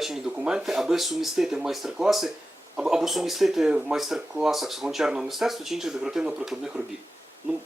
втрачені документи, аби сумістити майстер-класи, або, сумістити в майстер-класах з гончарного мистецтва чи інших декоративно-прикладних робіт. Ну,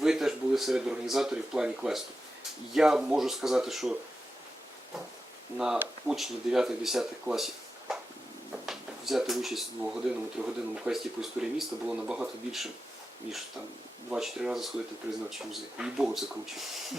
ви теж були серед організаторів в плані квесту. Я можу сказати, що на учнів 9-10 класів взяти участь в двогодинному, тригодинному квесті по історії міста було набагато більше, ніж там 2-4 рази сходити в признавчий музей. І Богу це круче.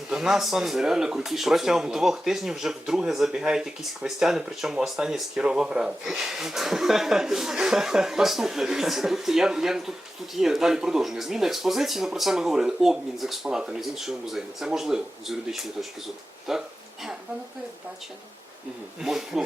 До нас он Це реально крутіше. протягом двох тижнів вже вдруге забігають якісь квестяни, причому останні з Кіровограду. Наступне, дивіться, тут, я, я, тут, тут є далі продовження. Зміна експозиції, ну про це ми говорили. Обмін з експонатами з іншими музеями. Це можливо з юридичної точки зору. Так? Воно передбачено. Угу. Мож, ну.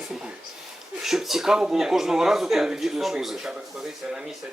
Щоб цікаво було кожного ну, разу, коли відвідуєш музей. Хоча експозиція на місяць.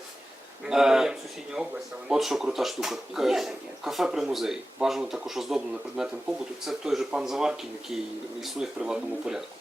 Ми Е, надаємо сусідню область, а вони От що крута штука. К- Є таке. Кафе при музеї. Бажано також оздоблене предметом побуту. Це той же пан Заваркін, який існує в приватному порядку.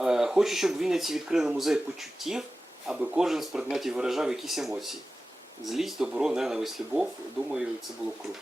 Е, Хочу, щоб в Вінниці відкрили музей почуттів, аби кожен з предметів виражав якісь емоції. Злість, добро, ненависть, любов. Думаю, це було б круто.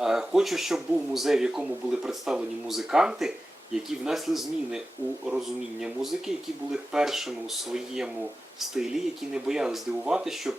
Е, Хочу, щоб був музей, в якому були представлені музиканти, які внесли зміни у розуміння музики, які були першими у своєму стилі, які не боялись здивувати, щоб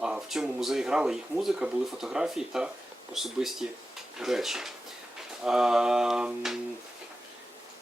а в цьому музеї грала їх музика, були фотографії та особисті речі.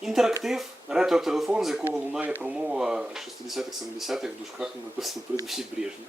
Інтерактив, ретро-телефон, з якого лунає промова 60-х-70-х в дужках написано прізвище Брежнєв.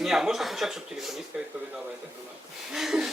Ні, а можна хоча б, щоб телефоністка відповідала, я так думаю.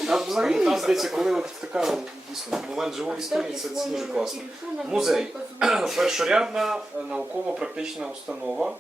А взагалі мені здається, коли от така дійсно момент живої історії, це, дуже класно. Музей. Першорядна е, науково-практична установа,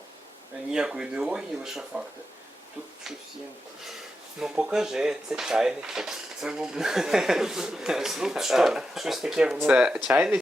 ніякої ідеології, лише факти. Тут щось є. Ну покажи, це чайничок. Це був. ну, що, щось таке воно. Це чайник